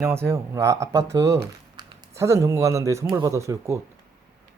안녕하세요. 오늘 아, 아파트 사전 점검 갔는데 선물 받았어요, 꽃.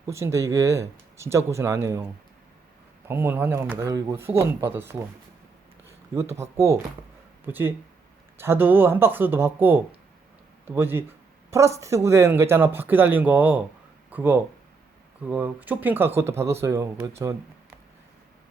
꽃인데 이게 진짜 꽃은 아니에요. 방문 환영합니다. 그리고 수건 받았어, 수건. 이것도 받고, 뭐지, 자두 한 박스도 받고, 또 뭐지, 플라스틱으로 되는 거 있잖아, 바퀴 달린 거. 그거, 그거, 쇼핑카 그것도 받았어요. 그, 저,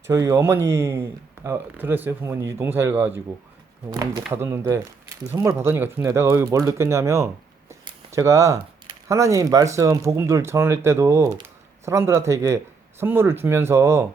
저희 어머니, 아, 들었어요, 부모님 농사일 가가지고. 오늘 이거 받았는데, 선물 받으니까 좋네. 내가 여기 뭘 느꼈냐면, 제가 하나님 말씀, 복음들 전할 때도 사람들한테 이게 선물을 주면서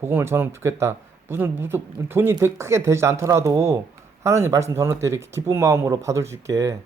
복음을 전하면 좋겠다. 무슨, 무슨, 돈이 되- 크게 되지 않더라도 하나님 말씀 전할 때 이렇게 기쁜 마음으로 받을 수 있게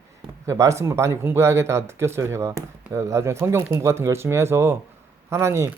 그 말씀을 많이 공부해야겠다 느꼈어요, 제가. 제가 나중에 성경 공부 같은 거 열심히 해서 하나님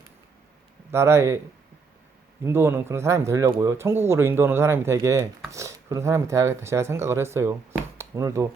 나라에 인도하는 그런 사람이 되려고요. 천국으로 인도하는 사람이 되게 그런 사람이 돼야겠다 제가 생각을 했어요. 오늘도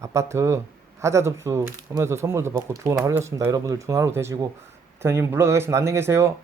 아파트 하자 접수 하면서 선물도 받고 좋은 하루였습니다. 여러분들 좋은 하루 되시고 저는 물러가겠습니다. 안녕히 계세요.